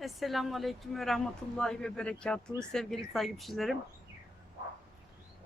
Esselamu Aleyküm ve Rahmetullahi ve Berekatuhu sevgili takipçilerim.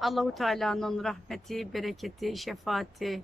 Allahu Teala'nın rahmeti, bereketi, şefaati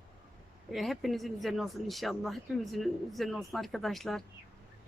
e, hepinizin üzerine olsun inşallah. Hepimizin üzerine olsun arkadaşlar.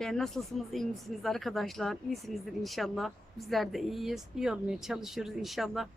E, nasılsınız, iyi misiniz arkadaşlar? İyisinizdir inşallah. Bizler de iyiyiz. İyi olmaya çalışıyoruz inşallah.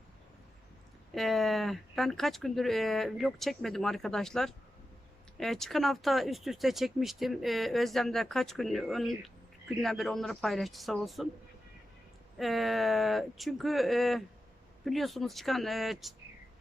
E, ben kaç gündür e, vlog çekmedim arkadaşlar. E, çıkan hafta üst üste çekmiştim. E, Özlem'de kaç gün ön, günden beri onları paylaştı sağ olsun. E, çünkü e, biliyorsunuz çıkan e,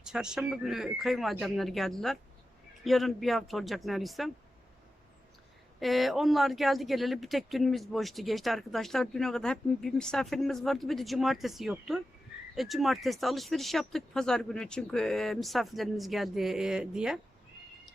çarşamba günü kayınvalidemler geldiler. Yarın bir hafta olacak neredeyse. E, onlar geldi geleli bir tek dünümüz boştu geçti arkadaşlar. Düne kadar hep bir misafirimiz vardı bir de cumartesi yoktu. E, cumartesi alışveriş yaptık pazar günü çünkü e, misafirlerimiz geldi e, diye.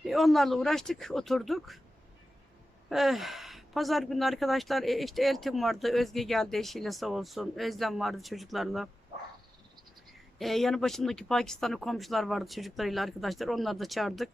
E, onlarla uğraştık, oturduk. Eh, pazar günü arkadaşlar e, işte Eltim vardı, Özge geldi eşiyle sağ olsun. Özlem vardı çocuklarla. E, yanı başımdaki Pakistanlı komşular vardı çocuklarıyla arkadaşlar. Onları da çağırdık.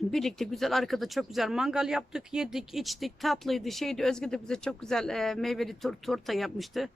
Birlikte güzel arkada çok güzel mangal yaptık. Yedik, içtik, tatlıydı, şeydi. Özge de bize çok güzel e, meyveli tur, turta yapmıştı.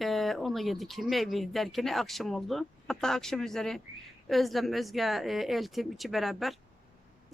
E, onu yedik. Meyveli derken akşam oldu. Hatta akşam üzeri Özlem, Özge, e, Eltim üçü beraber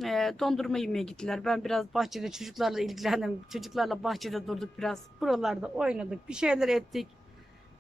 e, dondurma yemeye gittiler. Ben biraz bahçede çocuklarla ilgilendim. Çocuklarla bahçede durduk biraz. Buralarda oynadık. Bir şeyler ettik.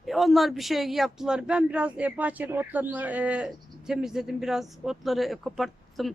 E, onlar bir şey yaptılar. Ben biraz e, bahçenin otlarını e, temizledim. Biraz otları e, koparttım.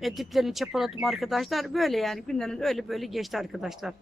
E, diplerini çapaladım arkadaşlar. Böyle yani günlerin öyle böyle geçti arkadaşlar.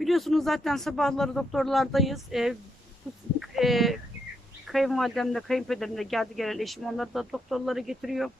Biliyorsunuz zaten sabahları doktorlardayız. E, bu, e, kayınvalidem de kayınpederim de geldi gelen eşim onları da doktorlara getiriyor.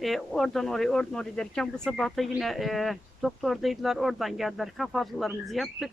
E, oradan oraya oradan oraya derken bu sabah da yine e, doktordaydılar oradan geldiler kahvaltılarımızı yaptık.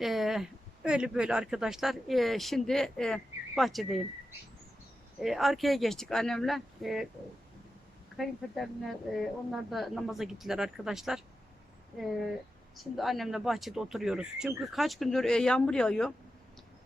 E, öyle böyle arkadaşlar. E, şimdi e, bahçedeyim. E, arkaya geçtik annemle. E, kayınpederimle e, onlar da namaza gittiler arkadaşlar. E, şimdi annemle bahçede oturuyoruz. Çünkü kaç gündür e, yağmur yağıyor.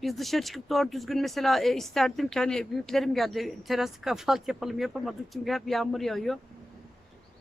Biz dışarı çıkıp doğru düzgün mesela e, isterdim ki hani büyüklerim geldi terasta kahvaltı yapalım yapamadık çünkü hep yağmur yağıyor.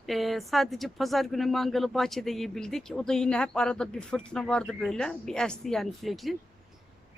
E, sadece pazar günü mangalı bahçede yiyebildik. O da yine hep arada bir fırtına vardı böyle. Bir esti yani sürekli.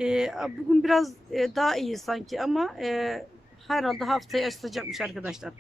E, bugün biraz e, daha iyi sanki ama e, herhalde haftaya ısıtacakmış arkadaşlar.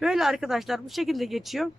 Böyle arkadaşlar bu şekilde geçiyor.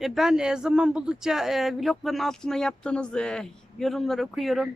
E, ben e, zaman buldukça e, vlogların altına yaptığınız e, yorumları okuyorum.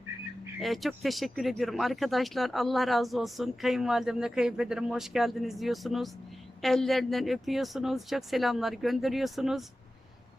Ee, çok teşekkür ediyorum arkadaşlar. Allah razı olsun. Kayınvalidemle kayınpederim hoş geldiniz diyorsunuz. Ellerinden öpüyorsunuz. Çok selamlar gönderiyorsunuz.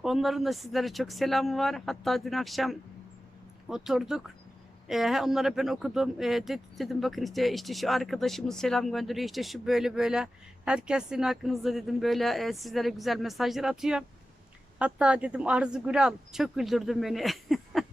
Onların da sizlere çok selamı var. Hatta dün akşam oturduk. Ee, onlara ben okudum. Ee, de- dedim bakın işte işte şu arkadaşımız selam gönderiyor. İşte şu böyle böyle. Herkes sizin hakkınızda dedim böyle e, sizlere güzel mesajlar atıyor. Hatta dedim Arzu Güral çok güldürdün beni.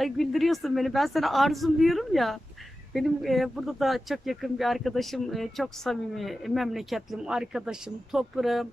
Ay güldürüyorsun beni. Ben sana arzum diyorum ya. Benim e, burada da çok yakın bir arkadaşım, e, çok samimi, memleketlim, arkadaşım, toprağım.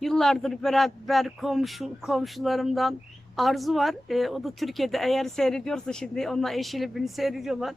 Yıllardır beraber komşu komşularımdan Arzu var. E, o da Türkiye'de eğer seyrediyorsa şimdi onunla eşiyle beni seyrediyorlar.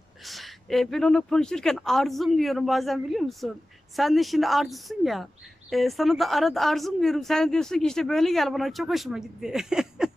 E, ben ona konuşurken Arzum diyorum bazen biliyor musun? Sen de şimdi Arzusun ya. E, sana da arada Arzum diyorum. Sen de diyorsun ki işte böyle gel bana çok hoşuma gitti.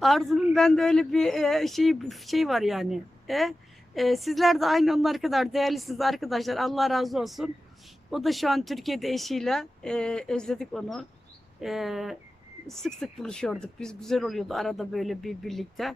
Arzu'nun bende öyle bir e, şey şey var yani. E, e, sizler de aynı onlar kadar değerlisiniz arkadaşlar. Allah razı olsun. O da şu an Türkiye'de eşiyle e, özledik onu. E, sık sık buluşuyorduk. Biz güzel oluyordu arada böyle bir birlikte.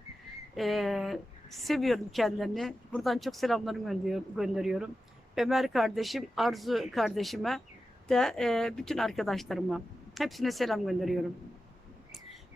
E, seviyorum kendilerini. Buradan çok selamlarımı gönderiyor- gönderiyorum. Ömer kardeşim, Arzu kardeşime de e, bütün arkadaşlarıma hepsine selam gönderiyorum.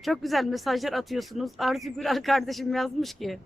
Çok güzel mesajlar atıyorsunuz. Arzu Güral kardeşim yazmış ki.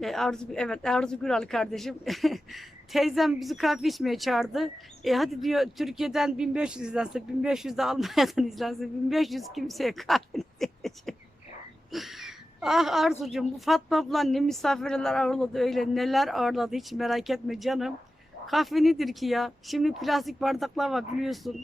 E, Arzu evet Arzu Güral kardeşim. Teyzem bizi kahve içmeye çağırdı. E, hadi diyor Türkiye'den 1500 izlense, 1500 de Almanya'dan izlense, 1500 kimseye kahve ah Arzucuğum bu Fatma ablan ne misafirler ağırladı öyle neler ağırladı hiç merak etme canım. Kahve nedir ki ya? Şimdi plastik bardaklar var biliyorsun.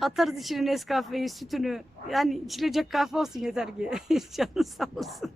Atarız içine Nescafe'yi, sütünü. Yani içilecek kahve olsun yeter ki. Canın sağ olsun.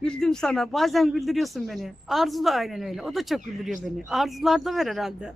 Güldüm sana. Bazen güldürüyorsun beni. Arzu da aynen öyle. O da çok güldürüyor beni. Arzular da ver herhalde.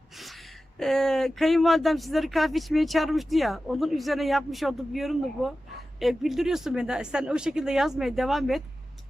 ee, kayınvalidem sizleri kahve içmeye çağırmıştı ya. Onun üzerine yapmış olduğum bir yorum da bu. Ee, güldürüyorsun beni. Sen o şekilde yazmaya devam et.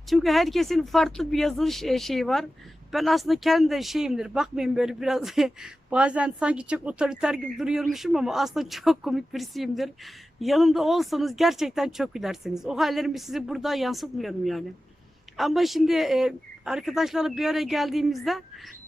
Çünkü herkesin farklı bir yazılış e, şeyi var. Ben aslında kendi de şeyimdir. Bakmayın böyle biraz bazen sanki çok otoriter gibi duruyormuşum ama aslında çok komik birisiyimdir. Yanımda olsanız gerçekten çok gülersiniz. O hallerimi size burada yansıtmıyorum yani. Ama şimdi e, arkadaşlarla bir araya geldiğimizde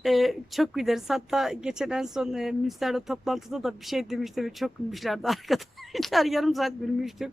e, çok güleriz. Hatta geçen en son e, Münster'de toplantıda da bir şey demiştim. ve Çok gülmüşlerdi arkadaşlar. Yarım saat gülmüştük.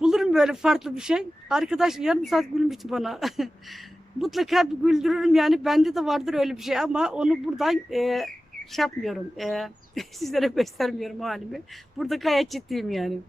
Bulurum böyle farklı bir şey. Arkadaş yarım saat gülmüştü bana. Mutlaka bir güldürürüm yani. Bende de vardır öyle bir şey ama onu buradan e, şey yapmıyorum. E, sizlere göstermiyorum o halimi. Burada gayet ciddiyim yani.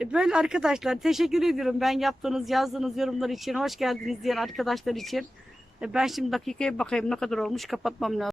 E, Böyle arkadaşlar teşekkür ediyorum ben yaptığınız yazdığınız yorumlar için hoş geldiniz diyen arkadaşlar için. E, Ben şimdi dakikaya bakayım ne kadar olmuş kapatmam lazım.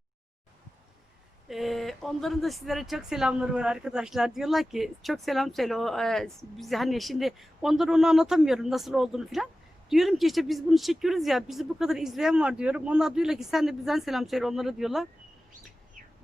E, onların da sizlere çok selamları var arkadaşlar. Diyorlar ki çok selam söyle o e, bize hani şimdi onlara onu anlatamıyorum nasıl olduğunu filan. Diyorum ki işte biz bunu çekiyoruz ya bizi bu kadar izleyen var diyorum. Onlar diyorlar ki sen de bizden selam söyle onlara diyorlar.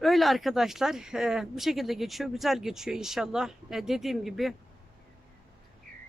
Öyle arkadaşlar e, bu şekilde geçiyor güzel geçiyor inşallah. E, dediğim gibi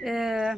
e,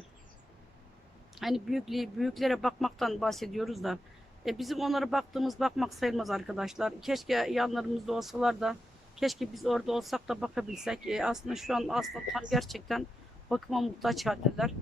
hani büyüklüğü, büyüklere bakmaktan bahsediyoruz da e, bizim onlara baktığımız bakmak sayılmaz arkadaşlar. Keşke yanlarımızda olsalar da keşke biz orada olsak da bakabilsek. E, aslında şu an aslında tam gerçekten bakıma muhtaç haldeler.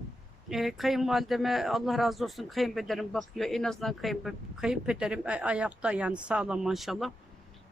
E, kayınvalideme Allah razı olsun kayınpederim bakıyor. En azından kayın, kayınpederim ay- ayakta yani sağlam maşallah.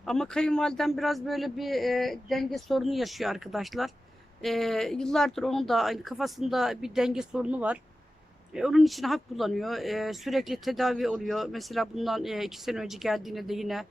Ama kayınvalidem biraz böyle bir e, denge sorunu yaşıyor arkadaşlar. E, yıllardır onun da aynı kafasında bir denge sorunu var. E, onun için hak kullanıyor. E, sürekli tedavi oluyor. Mesela bundan e, iki sene önce geldiğinde de yine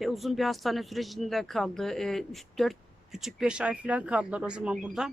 e, uzun bir hastane sürecinde kaldı. E, üç, dört buçuk beş ay falan kaldılar o zaman burada.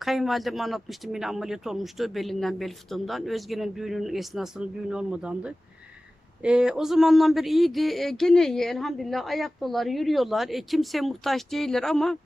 Kayınvalidem anlatmıştım yine ameliyat olmuştu belinden bel fıtığından. Özge'nin düğünün esnasında düğün olmadandı. E, o zamandan beri iyiydi. E, gene iyi elhamdülillah ayaktalar, yürüyorlar. E, kimseye muhtaç değiller ama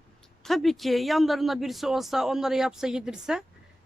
tabii ki yanlarında birisi olsa onlara yapsa yedirse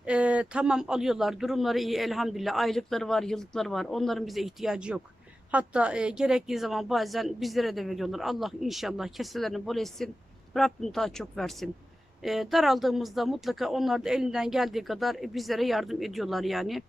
e, tamam alıyorlar. Durumları iyi elhamdülillah. Aylıkları var, yıllıkları var. Onların bize ihtiyacı yok. Hatta e, gerektiği zaman bazen bizlere de veriyorlar. Allah inşallah keselerini bol etsin. Rabbim daha çok versin. E, daraldığımızda mutlaka onlar da elinden geldiği kadar e, bizlere yardım ediyorlar yani.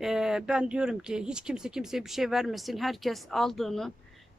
E, ben diyorum ki hiç kimse kimseye bir şey vermesin. Herkes aldığını,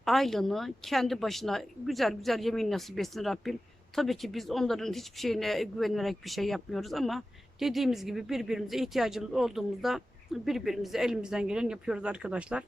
aylığını kendi başına güzel güzel yemin nasip etsin Rabbim. Tabii ki biz onların hiçbir şeyine güvenerek bir şey yapmıyoruz ama dediğimiz gibi birbirimize ihtiyacımız olduğumuzda birbirimize elimizden gelen yapıyoruz arkadaşlar.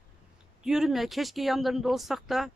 Diyorum ya keşke yanlarında olsak da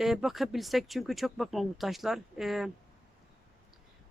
e, bakabilsek çünkü çok bakma muhtaçlar. E,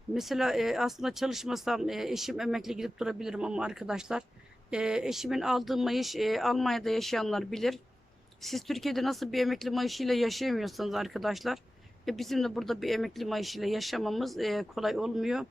mesela e, aslında çalışmasam e, eşim emekli gidip durabilirim ama arkadaşlar e, eşimin aldığı maaş e, Almanya'da yaşayanlar bilir. Siz Türkiye'de nasıl bir emekli maaşıyla yaşayamıyorsanız arkadaşlar e, bizim de burada bir emekli maaşıyla yaşamamız e, kolay olmuyor.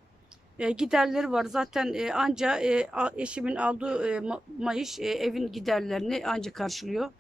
E, giderleri var. Zaten e, anca e, eşimin aldığı e, ma- maaş e, evin giderlerini anca karşılıyor.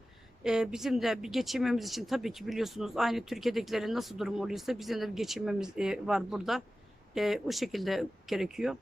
E, bizim de bir geçinmemiz için tabii ki biliyorsunuz aynı Türkiye'dekilerin nasıl durum oluyorsa bizim de bir geçinmemiz e, var burada. E, o şekilde gerekiyor.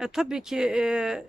E, tabii ki e,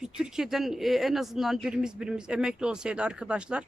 bir Türkiye'den e, en azından birimiz birimiz emekli olsaydı arkadaşlar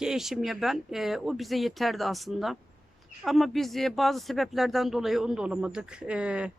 ya eşim ya ben e, o bize yeterdi aslında. Ama biz e, bazı sebeplerden dolayı onu da olamadık. E,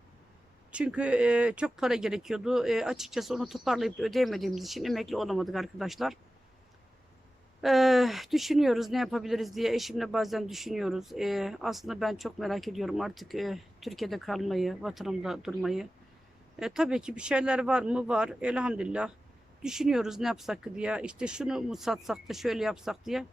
çünkü e, çok para gerekiyordu. E, açıkçası onu toparlayıp ödeyemediğimiz için emekli olamadık arkadaşlar. E, düşünüyoruz ne yapabiliriz diye eşimle bazen düşünüyoruz. E, aslında ben çok merak ediyorum artık e, Türkiye'de kalmayı, vatanımda durmayı. E, tabii ki bir şeyler var mı? Var. Elhamdülillah. Düşünüyoruz ne yapsak diye. İşte şunu mu satsak da şöyle yapsak diye.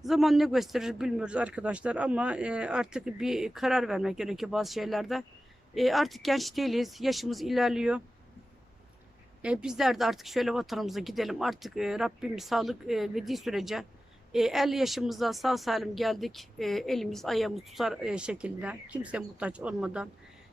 Zaman ne gösterir bilmiyoruz arkadaşlar ama e, artık bir karar vermek gerekiyor bazı şeylerde. E, artık genç değiliz. Yaşımız ilerliyor. E, bizler de artık şöyle vatanımıza gidelim. Artık e, Rabbim sağlık e, verdiği sürece e, 50 yaşımızda sağ salim geldik. E, elimiz ayağımız tutar e, şekilde. Kimseye muhtaç olmadan.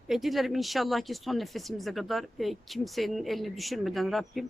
E, dilerim inşallah ki son nefesimize kadar e, kimsenin elini düşürmeden Rabbim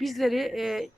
bizleri e,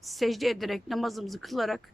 secde ederek, namazımızı kılarak,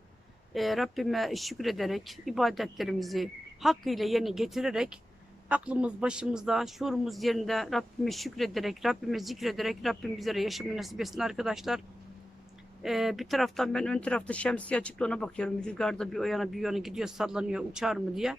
e, Rabbime şükrederek, ibadetlerimizi hakkıyla yerine getirerek, aklımız başımızda, şuurumuz yerinde, Rabbime şükrederek, Rabbime zikrederek, Rabbim bizlere yaşamayı nasip etsin arkadaşlar. E, bir taraftan ben ön tarafta şemsiye açıp ona bakıyorum. Rüzgarda bir o yana bir yana gidiyor, sallanıyor, uçar mı diye.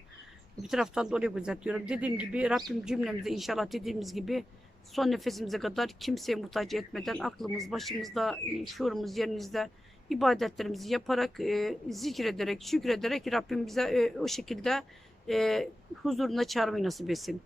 Bir taraftan da oraya gözetliyorum. Dediğim gibi Rabbim cümlemize inşallah dediğimiz gibi son nefesimize kadar kimseye muhtaç etmeden aklımız başımızda, şuurumuz yerinizde ibadetlerimizi yaparak, e, zikrederek, şükrederek Rabbim bize e, o şekilde e, huzuruna çağırmayı nasip etsin.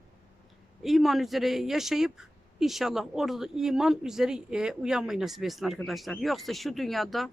İman üzere yaşayıp inşallah orada da iman üzere e, uyanmayı nasip etsin arkadaşlar. Yoksa şu dünyada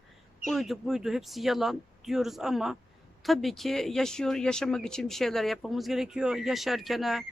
buydu buydu hepsi yalan diyoruz ama tabii ki yaşıyor yaşamak için bir şeyler yapmamız gerekiyor. Yaşarken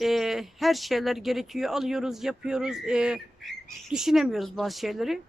e, her şeyler gerekiyor. Alıyoruz, yapıyoruz. E, düşünemiyoruz bazı şeyleri.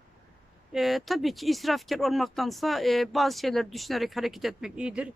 E, tabii ki israfkar olmaktansa e, bazı şeyler düşünerek hareket etmek iyidir.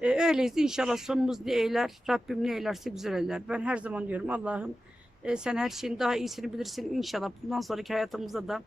E, öyleyiz. İnşallah sonumuz ne eyler? Rabbim ne eylerse güzel eyler. Ben her zaman diyorum Allah'ım e, sen her şeyin daha iyisini bilirsin. İnşallah bundan sonraki hayatımızda da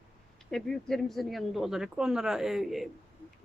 e, büyüklerimizin yanında olarak onlara e, e,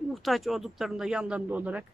muhtaç olduklarında yanlarında olarak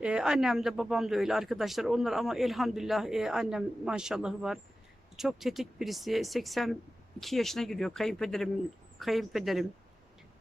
e, annem de babam da öyle arkadaşlar onlar ama elhamdülillah e, annem maşallahı var. Çok tetik birisi 82 yaşına giriyor kayınpederim kayınpederim.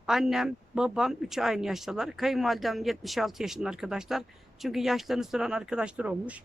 Annem, babam üçü aynı yaştalar. Kayınvalidem 76 yaşında arkadaşlar. Çünkü yaşlarını soran arkadaşlar olmuş.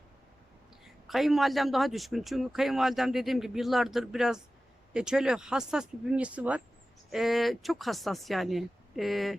Kayınvalidem daha düşkün. Çünkü kayınvalidem dediğim gibi yıllardır biraz e, şöyle hassas bir bünyesi var. E, çok hassas yani. E,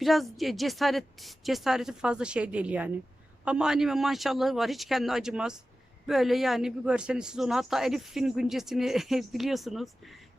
biraz ce- cesaret cesareti fazla şey değil yani. Ama annemin maşallahı var. Hiç kendine acımaz. Böyle yani bir görseniz siz onu hatta Elif'in güncesini biliyorsunuz.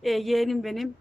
E, yeğenim benim.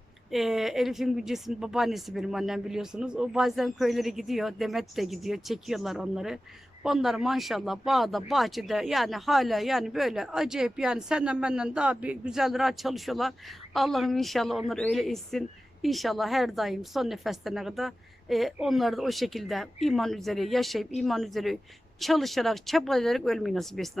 E, Elif'in güncesinin babaannesi benim annem biliyorsunuz. O bazen köylere gidiyor. Demet de gidiyor. Çekiyorlar onları. Onlar maşallah bağda, bahçede yani hala yani böyle acayip yani senden benden daha bir güzel rahat çalışıyorlar. Allah'ım inşallah onları öyle etsin. İnşallah her daim son nefeslerine kadar e, onları da o şekilde iman üzere yaşayıp iman üzere çalışarak, çabalayarak ölmeyi nasip etsin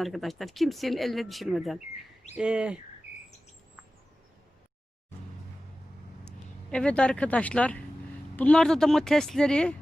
arkadaşlar. Kimsenin eline düşürmeden. E, evet arkadaşlar. Bunlar da domatesleri.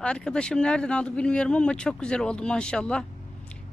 Arkadaşım nereden aldı bilmiyorum ama çok güzel oldu maşallah.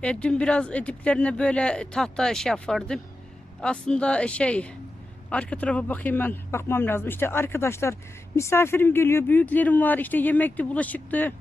E, dün biraz diplerine böyle tahta şey yapardım. Aslında e, şey arka tarafa bakayım ben bakmam lazım. İşte arkadaşlar misafirim geliyor büyüklerim var işte yemekti bulaşıktı.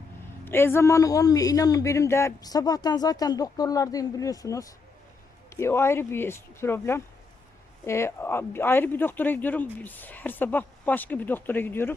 E, zamanım olmuyor inanın benim de sabahtan zaten doktorlardayım biliyorsunuz. E, o ayrı bir problem. E, ayrı bir doktora gidiyorum. Her sabah başka bir doktora gidiyorum.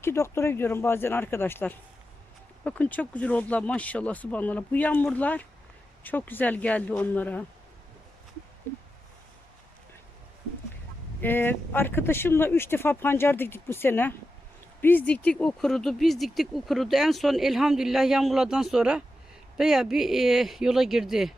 İki doktora gidiyorum bazen arkadaşlar. Bakın çok güzel oldular maşallah subhanallah. Bu yağmurlar çok güzel geldi onlara. Ee, arkadaşımla üç defa pancar diktik bu sene. Biz diktik o kurudu, biz diktik o kurudu. En son elhamdülillah yağmurlardan sonra veya bir e, yola girdi.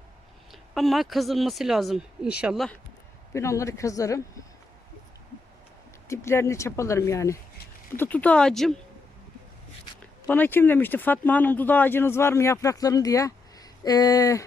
Ama kazılması lazım inşallah. Ben onları kazarım. Diplerini çapalarım yani. Bu da tut ağacım. Bana kim demişti Fatma Hanım dut ağacınız var mı yapraklarını diye. Ee,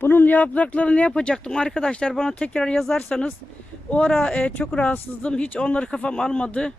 bunun yapraklarını ne yapacaktım arkadaşlar bana tekrar yazarsanız. O ara e, çok rahatsızdım. Hiç onları kafam almadı.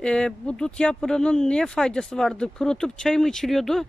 E, bu dut yaprağının niye faydası vardı? Kurutup çay mı içiliyordu?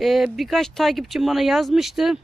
E, birkaç takipçim bana yazmıştı.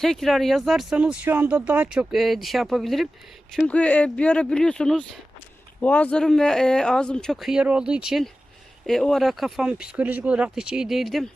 Tekrar yazarsanız şu anda daha çok e, şey yapabilirim. Çünkü e, bir ara biliyorsunuz boğazlarım ve e, ağzım çok hıyar olduğu için e, o ara kafam psikolojik olarak da hiç iyi değildim.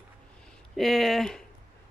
E,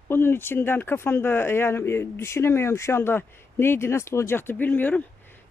onun içinden kafamda e, yani e, düşünemiyorum şu anda neydi nasıl olacaktı bilmiyorum.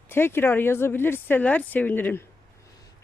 Tekrar yazabilirseler sevinirim.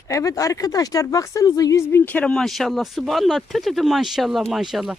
Evet arkadaşlar baksanıza 100 bin kere maşallah. Subhanallah tütütü maşallah maşallah.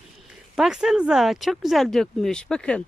Baksanıza çok güzel dökmüş. Bakın.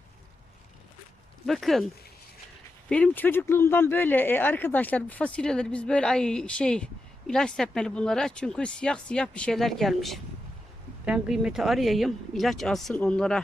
Bakın. Benim çocukluğumdan böyle e, arkadaşlar bu fasulyeleri biz böyle ay şey ilaç sepmeli bunlara. Çünkü siyah siyah bir şeyler gelmiş. Ben kıymeti arayayım. ilaç alsın onlara.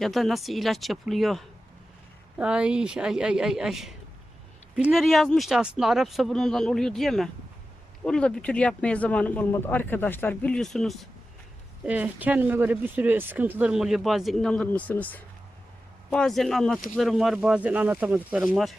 Ya da nasıl ilaç yapılıyor. Ay ay ay ay ay. Birileri yazmıştı aslında Arap sabunundan oluyor diye mi? Onu da bir türlü yapmaya zamanım olmadı. Arkadaşlar biliyorsunuz e, kendime göre bir sürü sıkıntılarım oluyor bazen inanır mısınız? Bazen anlattıklarım var bazen anlatamadıklarım var.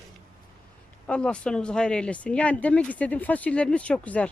Allah sonumuzu hayır eylesin. Yani demek istediğim fasulyelerimiz çok güzel.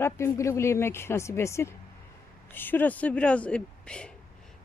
Rabbim güle güle yemek nasip etsin. Şurası biraz e,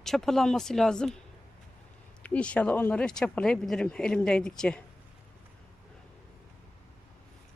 çapalanması lazım. İnşallah onları çapalayabilirim elimdeydikçe.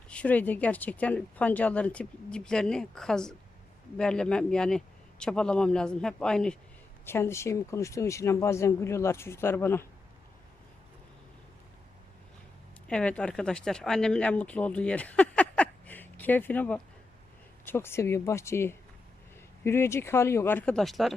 Şurayı da gerçekten pancarların tip, diplerini kaz berlemem yani çapalamam lazım. Hep aynı kendi şeyimi konuştuğum için bazen gülüyorlar çocuklar bana. Evet arkadaşlar annemin en mutlu olduğu yer. Keyfine bak. Çok seviyor bahçeyi. Yürüyecek hali yok arkadaşlar.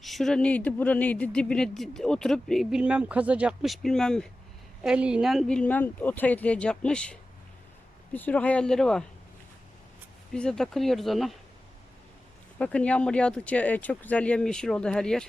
Şura neydi, bura neydi dibine di- oturup bilmem kazacakmış, bilmem eliyle bilmem otayetlayacakmış. Bir sürü hayalleri var. Biz de takılıyoruz ona. Bakın yağmur yağdıkça e, çok güzel yemyeşil oldu her yer.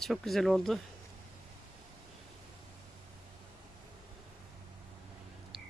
Çok güzel oldu.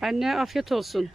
Anne afiyet olsun.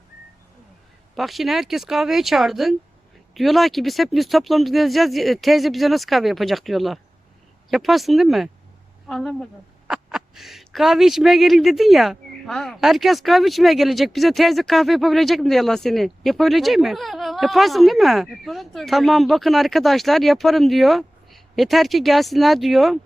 Bak şimdi herkes kahveye çağırdın. Diyorlar ki biz hepimiz toplanıp geleceğiz. E, Teyze bize nasıl kahve yapacak diyorlar. Yaparsın değil mi? Anlamadım. Kahve içmeye gelin dedin ya. Ha. Herkes kahve içmeye gelecek. Bize teyze kahve yapabilecek mi diyorlar seni. Yapabilecek mi? Yaparsın değil mi? Yaparım tabii. Tamam bakın arkadaşlar yaparım diyor. Yeter ki gelsinler diyor.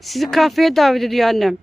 Sizi kahveye davet ediyor annem.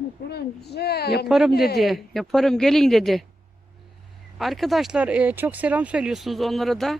Yaparım güzel. Yaparım güzel. dedi. Yaparım gelin dedi. Arkadaşlar e, çok selam söylüyorsunuz onlara da.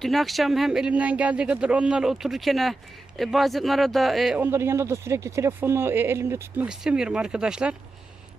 Dün akşam hem elimden geldiği kadar onlar otururken e, bazen arada e, onların yanında da sürekli telefonu e, elimde tutmak istemiyorum arkadaşlar.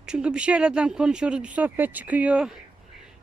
Çünkü bir şeylerden konuşuyoruz, bir sohbet çıkıyor.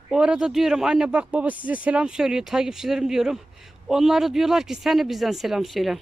O arada diyorum anne bak baba size selam söylüyor takipçilerim diyorum. Onlar da diyorlar ki sen de bizden selam söyle.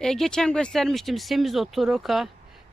E, geçen göstermiştim semizotu, roka.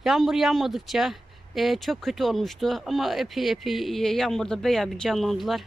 Yağmur yağmadıkça e, çok kötü olmuştu. Ama epey epey e, yağmurda bayağı bir canlandılar.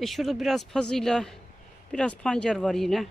E, şurada biraz pazıyla biraz pancar var yine.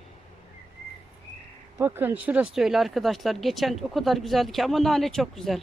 Bakın şurası da öyle arkadaşlar. Geçen o kadar güzeldi ki ama nane çok güzel.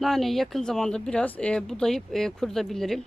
Nane yakın zamanda biraz e, budayıp e, kurutabilirim.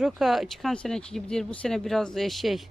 Roka çıkan seneki gibi değil. Bu sene biraz e, şey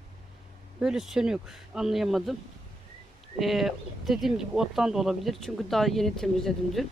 böyle sönük anlayamadım. Ee, dediğim gibi ottan da olabilir. Çünkü daha yeni temizledim dün.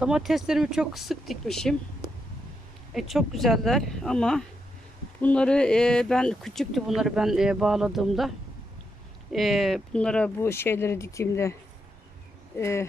Domateslerimi çok sık dikmişim. E, çok güzeller ama bunları e, ben küçüktü bunları ben e, bağladığımda. E, bunlara bu şeyleri diktiğimde e,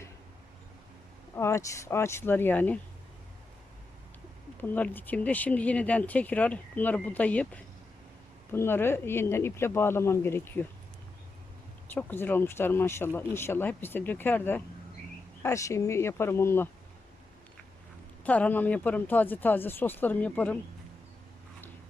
ağaç ağaçları yani. Bunları diktiğimde şimdi yeniden tekrar bunları budayıp bunları yeniden iple bağlamam gerekiyor. Çok güzel olmuşlar maşallah. İnşallah hepsi döker de her şeyimi yaparım onunla. Tarhanamı yaparım, taze taze soslarımı yaparım.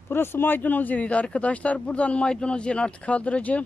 Burası maydanoz yeriydi arkadaşlar. Buradan maydanoz yerini artık kaldıracağım.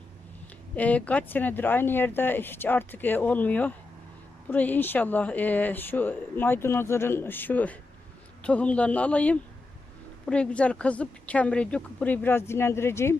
Ee, kaç senedir aynı yerde hiç artık e, olmuyor. Burayı inşallah e, şu maydanozların şu tohumlarını alayım. Burayı güzel kazıp kemire döküp burayı biraz dinlendireceğim.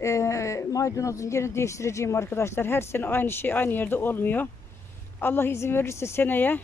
Ee, maydanozun yerini değiştireceğim arkadaşlar. Her sene aynı şey aynı yerde olmuyor. Allah izin verirse seneye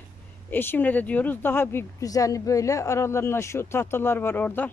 eşimle de diyoruz daha bir düzenli böyle aralarına şu tahtalar var orada.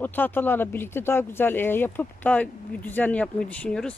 O tahtalarla birlikte daha güzel e, yapıp daha bir düzenli yapmayı düşünüyoruz.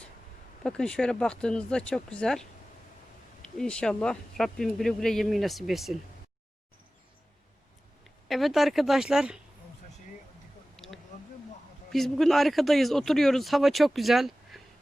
Bakın şöyle baktığınızda çok güzel. İnşallah Rabbim güle güle yemeği nasip etsin. Evet arkadaşlar. Biz bugün arkadayız, oturuyoruz. Hava çok güzel.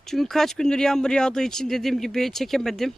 Çünkü kaç gündür yağmur yağdığı için dediğim gibi çekemedim.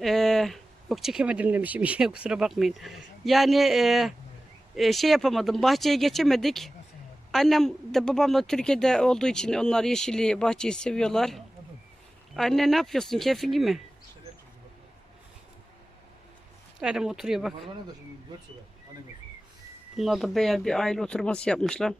Ee, yok çekemedim demişim. Kusura bakmayın. Yani e, e, şey yapamadım. Bahçeye geçemedik. Annem de babam da Türkiye'de olduğu için onlar yeşilliği, bahçeyi seviyorlar. Anne ne yapıyorsun? Keyfin iyi mi? Annem oturuyor bak. Bunlar da bayağı bir aile oturması yapmışlar.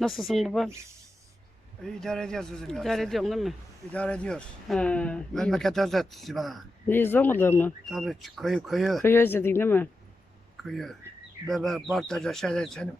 Nasılsın baba? İyi idare ediyoruz ya. İdare ediyorum değil mi? İdare ediyoruz. Ha, iyi. Memleket özlet bana. Neyiz olmadı mı? Tabii koyu koyu Köyü özledin değil mi? koyu. Bebe Bartaca şeyler senin.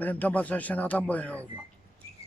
Benim domates senin adam boyuna oldu.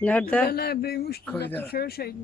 Nerede? Güzeller büyümüştü Köyde. zaten şöyle şeydi.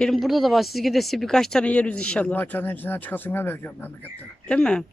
Benim burada da var. Siz gidesi birkaç tane yeriz inşallah. Bahçenin içinden çıkasın gelmiyor memlekette. Değil mi?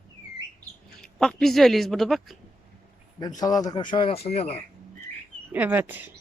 Bak biz de öyleyiz burada bak. Benim saladık şöyle asılıyorlar. Evet.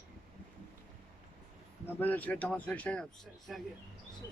Ben böyle şey domates şey yap.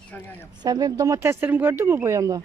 Sergen yap. Sen benim domateslerimi gördün mü bu yanda?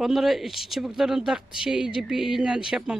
Onlara ç- çubuklarını tak şey iyice bir iğne şey yapmam.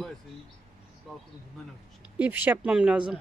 İp şey yapmam lazım.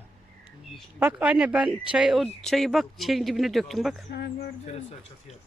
Bak anne ben çay o çayı bak şeyin dibine döktüm bak.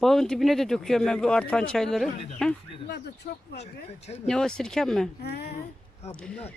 Bağın dibine de döküyorum ben bu artan çayları. Ne o sirken mi? Ha bunlar.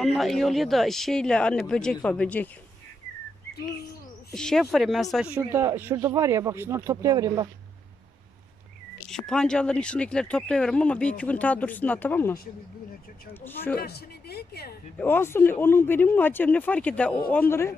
Onun Onlar iyi oluyor da şeyle anne böcek var böcek. tuz şey yaparım mesela şurada şurada var ya bak şunları toplayıvereyim bak. Şu pancarların içindekileri toplayıvereyim ama bir iki gün daha dursunlar tamam mı? Şu olsun onun benim mi acaba ne fark eder? O, onları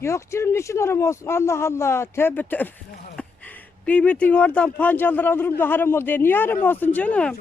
yok canım ne şun haram olsun Allah Allah tövbe tövbe. Kıymetin oradan pancarları alırım da haram ol diye. Niye haram olsun canım?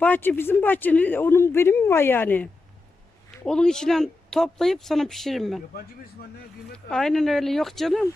Bahçe bizim bahçe. Onun benim mi var yani? Onun içinden toplayıp sana pişiririm ben. Aynen öyle yok canım.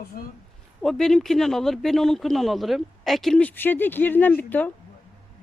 olsun. O benimkinden alır, ben onunkinden alırım. Ekilmiş bir şey değil ki yerinden bitti o.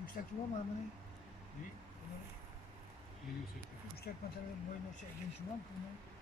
Yükseklik var mı? Yüksek metre boyunca şey geniş var mı?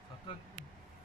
Hatta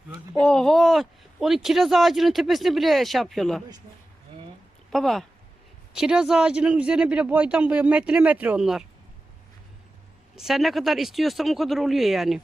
gördüm. Oho! Onu kiraz ağacının tepesine bile şey yapıyorlar. Baba, kiraz ağacının üzerine bile boydan boya metre metre onlar. Sen ne kadar istiyorsan o kadar oluyor yani.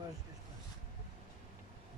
Var,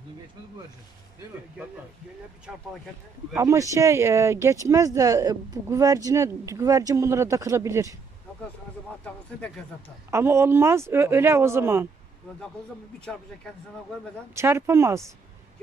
geçmez. Bu verece. Değil mi? Gel, Bak bak. gel bir çarpala kendine. Ama şey e, geçmez de e, bu güvercine güvercin bunlara takılabilir. Takılsın o zaman takılsın bekle zaten. Ama olmaz ö- öyle o zaman. Ulan takılsın mı bir çarpacak kendisine görmeden. Çarpamaz.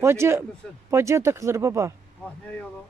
Bacı takılsın. bacağı takılır baba. Ah ne yolu.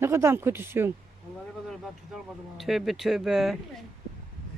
Ne kadar kötüsün. Vallahi ne kadar ben tutarmadım ha. Tövbe tövbe.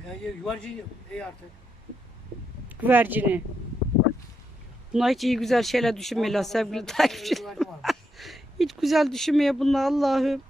Ya yuvarcı iyi artık. Güvercini. Bunlar hiç iyi güzel şeyler düşünmüyorlar sevgili takipçiler. Yuvarcı varmış. Hiç güzel düşünmüyor bunlar Allah'ım.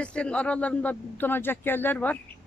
Domateslerin aralarında donacak yerler var.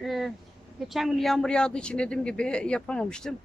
Ee, geçen gün yağmur yağdığı için dediğim gibi yapamamıştım.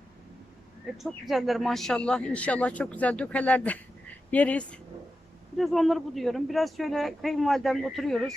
E, çok güzeller maşallah. İnşallah çok güzel dökeler de yeriz. Biraz onları buluyorum. Biraz şöyle kayınvalidemle oturuyoruz.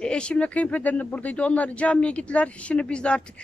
E, eşimle kayınpederim de buradaydı. Onlar camiye gittiler. Şimdi biz de artık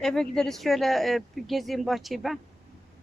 eve gideriz. Şöyle e, bir gezeyim bahçeyi ben.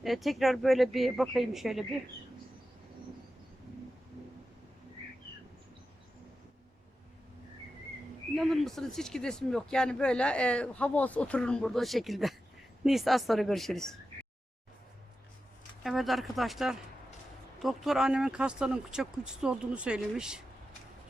E, tekrar böyle bir bakayım şöyle bir. İnanır mısınız hiç gidesim yok. Yani böyle e, hava olsa otururum burada o şekilde. Neyse az sonra görüşürüz. Evet arkadaşlar. Doktor annemin kastanın çok güçsüz olduğunu söylemiş.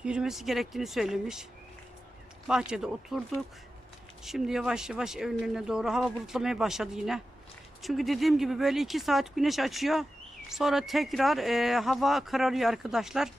Yürümesi gerektiğini söylemiş. Bahçede oturduk. Şimdi yavaş yavaş evin önüne doğru hava bulutlamaya başladı yine. Çünkü dediğim gibi böyle iki saat güneş açıyor. Sonra tekrar e, hava kararıyor arkadaşlar.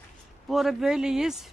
Bu ara böyleyiz.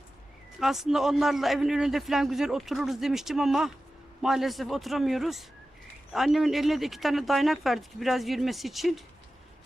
Aslında onlarla evin önünde falan güzel otururuz demiştim ama maalesef oturamıyoruz. Annemin eline de iki tane daynak verdik biraz yürümesi için.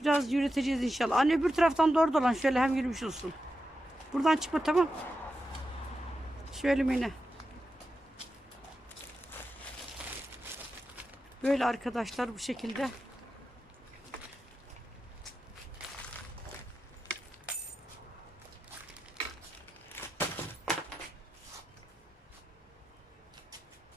Biraz yürüteceğiz inşallah. Anne öbür taraftan doğru dolan şöyle hem yürümüş olsun. Buradan çıkma tamam. Şöyle mi Böyle arkadaşlar bu şekilde.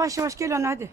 Yavaş yavaş gel anne hadi.